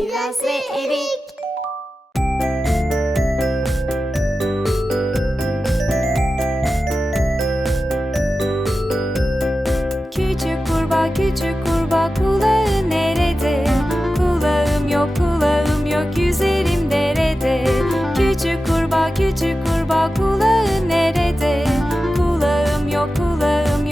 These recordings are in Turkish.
Kiraz ve Erik.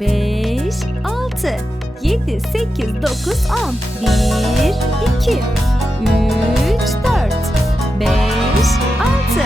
5, 6, 7, 8, 9, 10. 1, 2, 3, 4, 5, 6,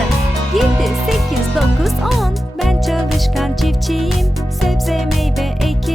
7, 8, 9, 10. Ben çalışkan çiftçiyim, sebze meyve ekim.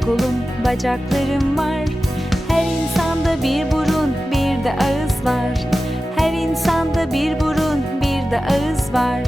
kolum, bacaklarım var. Her insanda bir burun, bir de ağız var. Her insanda bir burun, bir de ağız var.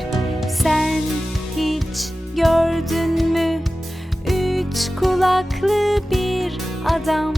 Sen hiç gördün mü? Üç kulaklı bir adam.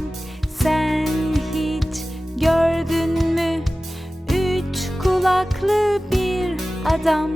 Sen hiç gördün mü? Üç kulaklı bir adam.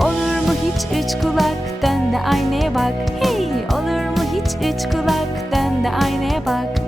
Olur mu hiç üç kulak? Dön de aynaya bak. Hey, olur hiç üç kulak? Dön de aynaya bak.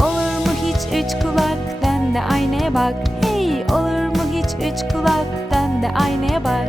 Olur mu hiç üç kulak? Dön de aynaya bak. Hey, olur mu hiç üç kulak? Dön de aynaya bak.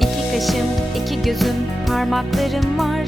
İki kaşım, iki gözüm, parmaklarım var.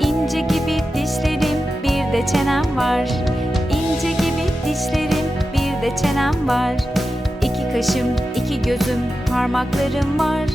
İnce gibi dişlerim, bir de çenem var. İnce gibi dişlerim, bir de çenem var. İki kaşım, gözüm, parmaklarım var.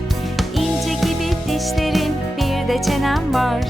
İnce gibi dişlerim, bir de çenem var.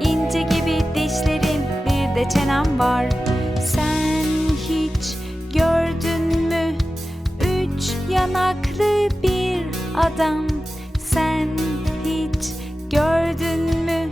İnce gibi dişlerim, bir de çenem var. Sen hiç gördün mü? Üç yanaklı bir adam Sen hiç gördün mü?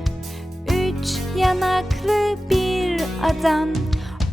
Üç yanaklı bir adam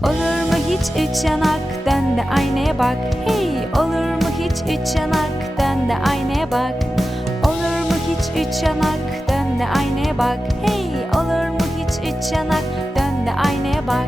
Olur mu hiç üç yanak dön de aynaya bak Hey olur mu hiç üç yanak dön de aynaya bak Olur mu hiç üç yanak dön de aynaya bak Hey olur mu hiç üç yanak dön de aynaya bak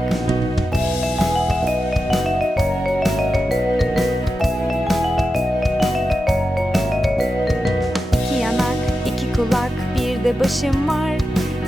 İki yanak, iki kulak, bir de başım var.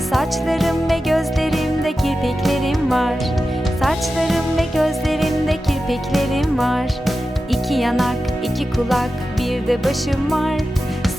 Saçlarım ve gözlerimde kirpiklerim var. Saçlarım ve gözlerimde kirpiklerim var. İki yanak, iki kulak, bir de başım var.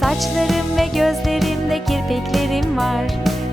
Saçlarım ve gözlerimde kirpiklerim var.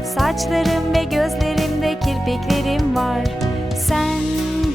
Saçlarım ve gözlerimde kirpiklerim var. Sen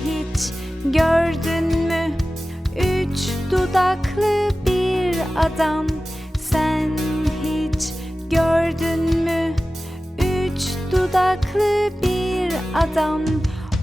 hiç gördün mü? Üç dudaklı bir adam Sen hiç gördün mü? Üç dudaklı bir adam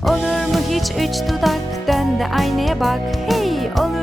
Olur mu hiç üç dudak dön de aynaya bak Hey olur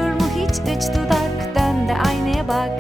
hiç üç dudak dön de aynaya bak.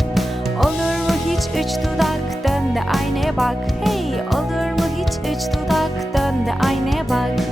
Olur mu hiç üç dudak dön de aynaya bak. Hey olur mu hiç üç dudak dön de aynaya bak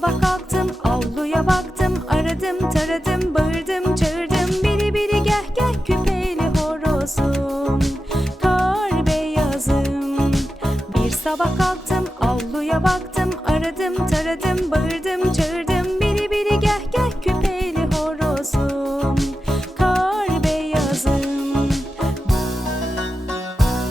sabah kalktım avluya baktım Aradım taradım bağırdım çağırdım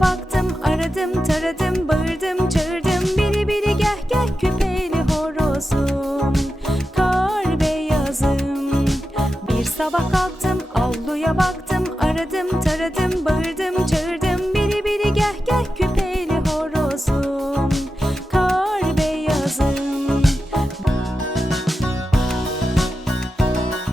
baktım Aradım taradım bağırdım çağırdım. Bili bili gel gel küpeli horozum. Kar beyazım. Bir sabah kalktım avluya baktım Aradım taradım bağırdım çağırdım. Bili bili gel gel küpeli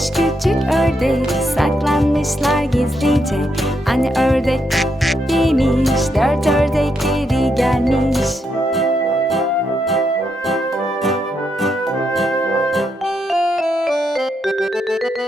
beş küçük ördek saklanmışlar gizlice. Anne ördek demiş dört ördek geri gelmiş.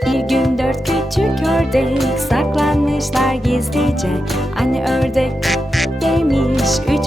Bir gün dört küçük ördek saklanmışlar gizlice. Anne ördek demiş üç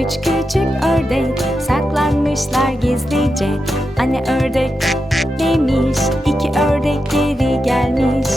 üç küçük ördek saklanmışlar gizlice. Anne ördek demiş iki ördek geri gelmiş.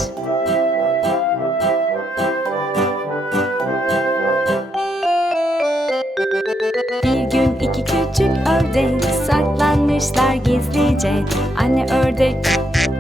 Bir gün iki küçük ördek saklanmışlar gizlice. Anne ördek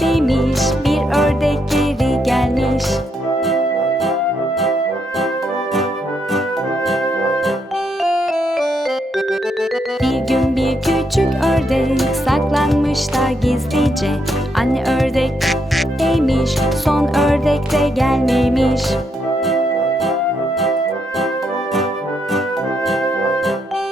demiş saklanmışlar gizlice. Anne ördek demiş son ördek de gelmemiş.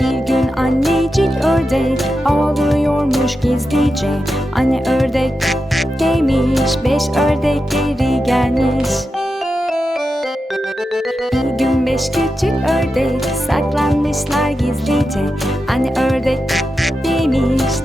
Bir gün annecik ördek ağlıyormuş gizlice. Anne ördek demiş beş ördek geri gelmiş. Beş küçük ördek saklanmışlar gizlice. Anne ördek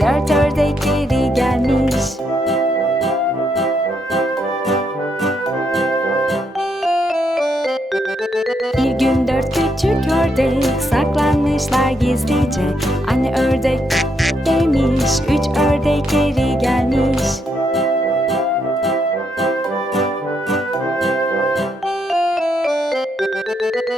dört ördek geri gelmiş. Bir gün dört küçük ördek saklanmışlar gizlice. Anne ördek demiş üç ördek geri gelmiş.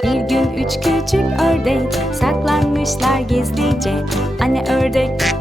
Bir gün üç küçük ördek saklanmışlar gizlice. Anne ördek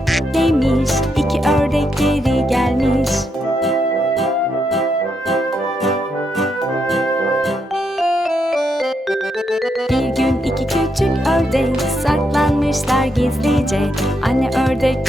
gizlice Anne ördek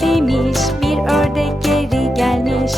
demiş bir ördek geri gelmiş.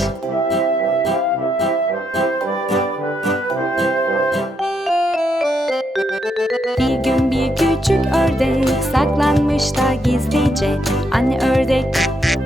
Bir gün bir küçük ördek saklanmışlar gizlice. Anne ördek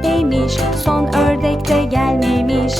demiş son ördek de gelmemiş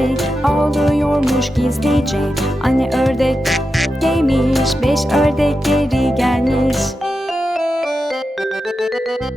ördek ağlıyormuş gizlice. Anne ördek demiş beş ördek geri gelmiş